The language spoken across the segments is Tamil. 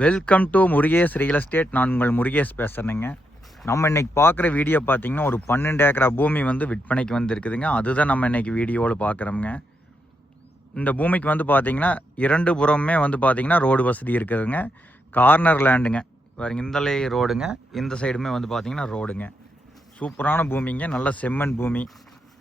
Welcome to Murugesh real estate நான் உங்கள் முருகேஷ் பேசுகிறேங்க நம்ம இன்னைக்கு பார்க்குற வீடியோ பார்த்தீங்கன்னா ஒரு பன்னெண்டு ஏக்கரா பூமி வந்து விற்பனைக்கு வந்துருக்குதுங்க. அதுதான் நம்ம இன்னைக்கு வீடியோவில் பார்க்குறோங்க இந்த பூமிக்கு வந்து பார்த்திங்கன்னா இரண்டு புறமுமே வந்து பார்த்திங்கன்னா ரோடு வசதி இருக்குதுங்க. கார்னர் லேண்டுங்க பாருங்க இந்த லே ரோடுங்க. இந்த சைடுமே வந்து பார்த்திங்கன்னா ரோடுங்க. சூப்பரான பூமிங்க. நல்ல செம்மண் பூமி.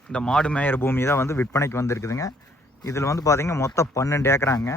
இந்த மாடு மேயிற பூமி தான் வந்து விற்பனைக்கு வந்திருக்குதுங்க. இதில் வந்து பார்த்திங்கன்னா மொத்தம் பன்னெண்டு ஏக்கராங்க.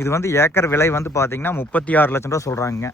இது வந்து ஏக்கர் விலை வந்து பார்த்திங்கன்னா முப்பத்தி ஆறு லட்சம் ரூபா சொல்கிறாங்க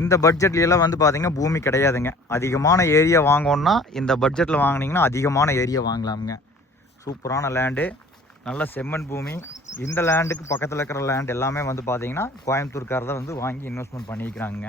இந்த பட்ஜெட்லாம் வந்து பார்த்திங்கன்னா பூமி கிடையாதுங்க. அதிகமான ஏரியா வாங்கணுன்னா இந்த பட்ஜெட்டில் வாங்கினீங்கன்னா அதிகமான ஏரியா வாங்கலாமுங்க. சூப்பரான லேண்டு நல்ல செம்மண் பூமி. இந்த லேண்டுக்கு பக்கத்தில் இருக்கிற லேண்ட் எல்லாமே வந்து பார்த்தீங்கன்னா கோயம்புத்தூர்காரர் தான் வந்து வாங்கி இன்வெஸ்ட்மெண்ட் பண்ணிக்கிறாங்க.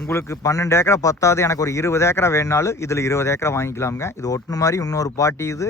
உங்களுக்கு பன்னெண்டு ஏக்கரா பத்தாவது எனக்கு ஒரு இருபது ஏக்கரா வேணுனாலும் இதில் இருபது ஏக்கரா வாங்கிக்கலாமுங்க. இது ஒட்டுன மாதிரி இன்னொரு பாட்டி இது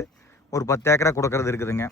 ஒரு பத்து ஏக்கரா கொடுக்கறது இருக்குதுங்க.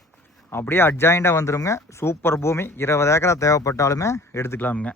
அப்படியே அட்ஜாயிண்டாக வந்துடுங்க சூப்பர் பூமி. இருபது ஏக்கரா தேவைப்பட்டாலுமே எடுத்துக்கலாமுங்க.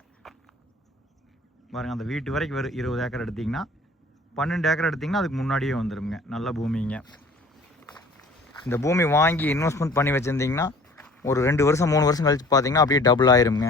பாருங்கள் அந்த வீட்டு வரைக்கும் வெறும் இருபது ஏக்கர் எடுத்திங்கன்னா பன்னெண்டு ஏக்கர் எடுத்திங்கன்னா அதுக்கு முன்னாடியே வந்துடுங்க நல்ல பூமிங்க. இந்த பூமி வாங்கி இன்வெஸ்ட்மெண்ட் பண்ணி வச்சுருந்தீங்கன்னா ஒரு ரெண்டு வருஷம் மூணு வருஷம் கழித்து பார்த்தீங்கன்னா அப்படியே டபுள் ஆயிருங்க.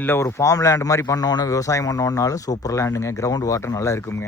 இல்லை ஒரு ஃபார்ம் லேண்ட் மாதிரி பண்ணோன்னு விவசாயம் பண்ணோன்னாலும் சூப்பர் லேண்டுங்க கிரவுண்ட் வாட்டர் நல்லா இருக்குங்க.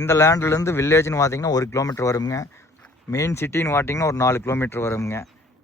இந்த லேண்ட்லேருந்து வில்லேஜ்னு பார்த்தீங்கன்னா ஒரு கிலோமீட்டர் வருங்க. மெயின் சிட்டின்னு பார்த்தீங்கன்னா ஒரு நாலு கிலோமீட்டர் வருங்க.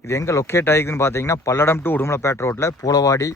இது எங்கே லொக்கேட் ஆகிக்குதுன்னு பார்த்தீங்கன்னா பல்லடம் டு உடுமலைப்பேட்டை ரோட்டில் பூலவாடி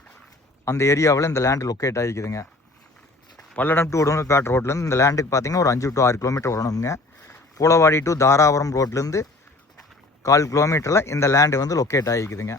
அந்த ஏரியாவில் இந்த லேண்டு லொக்கேட் ஆகிக்குதுங்க பல்லடம் டு உடுமலைப்பேட் ரோட்லேருந்து இந்த லேண்டுக்கு பார்த்தீங்கன்னா ஒரு அஞ்சு டு ஆறு கிலோமீட்டர் வரணுங்க. பூலவாடி டு தாராபுரம் ரோட்லேருந்து கால் கிலோமீட்டரில் இந்த லேண்டு வந்து லொக்கேட் ஆகிக்குதுங்க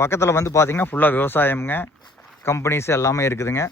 பக்கத்தில் வந்து பார்த்தீங்கன்னா ஃபுல்லாக விவசாயம்ங்க கம்பெனிஸ் எல்லாமே இருக்குதுங்க.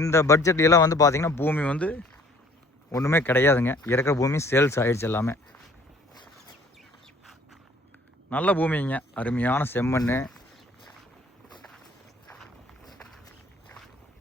இந்த பட்ஜெட்லாம் வந்து பார்த்திங்கன்னா பூமி வந்து ஒன்றுமே கிடையாதுங்க. இருக்கிற பூமி சேல்ஸ் ஆகிடுச்சு எல்லாமே. நல்ல பூமிங்க. அருமையான செம்மண்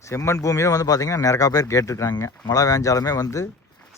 செம்மண் பூமியில் வந்து பார்த்தீங்கன்னா நிறையா பேர் கேட்டிருக்காங்க. மழை வேஞ்சாலுமே வந்து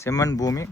செம்மண் பூமி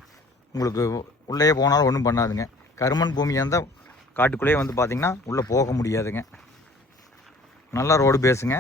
உங்களுக்கு உள்ளே போனாலும் ஒன்றும் பண்ணாதுங்க. கருமண் பூமியாக இருந்தால் காட்டுக்குள்ளேயே வந்து பார்த்திங்கன்னா உள்ளே போக முடியாதுங்க. நல்ல ரோடு பேஸுங்க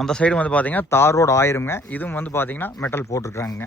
அந்த சைடு வந்து பார்த்தீங்கன்னா தார் ரோடு ஆயிருங்க இதுவும் வந்து பார்த்தீங்கன்னா மெட்டல் போட்டிருக்குறாங்க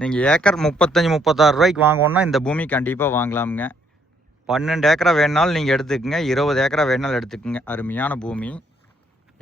நீங்கள் ஏக்கர் முப்பத்தஞ்சு முப்பத்தாறு ரூபாய்க்கு வாங்கணுன்னா இந்த பூமி கண்டிப்பாக வாங்கலாமுங்க. பன்னெண்டு ஏக்கரா வேணாலும் நீங்கள் எடுத்துக்கோங்க. இருபது ஏக்கரா வேணாலும் எடுத்துக்கோங்க. அருமையான பூமி.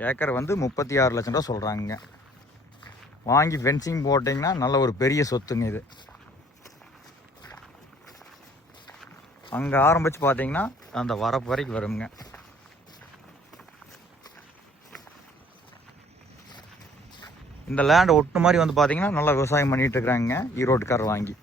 ஏக்கர் வந்து முப்பத்தி ஆறு லட்சம் ரூபா சொல்கிறாங்க வாங்கி ஃபென்சிங் போட்டிங்கன்னா நல்ல ஒரு பெரிய சொத்துங்க இது. அங்கே ஆரம்பித்து பார்த்தீங்கன்னா அந்த வரப்பு வரைக்கும் வருங்க. இந்த லேண்டை ஒட்டு மாதிரி வந்து பார்த்திங்கன்னா நல்லா விவசாயம் பண்ணிகிட்டு இருக்கிறாங்க ஈரோட்டுக்கார வாங்கி.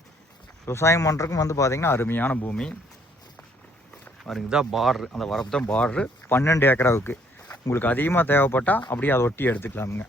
விவசாயம் பண்ணுறதுக்கும் வந்து பார்த்திங்கன்னா அருமையான பூமி. பாருங்க தான் பார்ட்ரு அந்த வரப்பு தான் பார்ட்ரு பன்னெண்டு ஏக்கராவுக்கு. உங்களுக்கு அதிகமாக தேவைப்பட்டால் அப்படியே அதை ஒட்டி எடுத்துக்கலாமுங்க.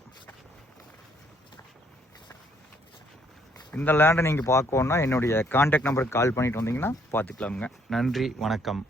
இந்த லேண்டை நீங்கள் பார்க்கணுன்னா என்னுடைய கான்டாக்ட் நம்பருக்கு கால் பண்ணிட்டு வந்தீங்கன்னா பார்த்துக்கலாமுங்க. நன்றி வணக்கம்.